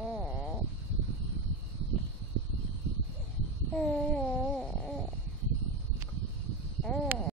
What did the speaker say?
Oh.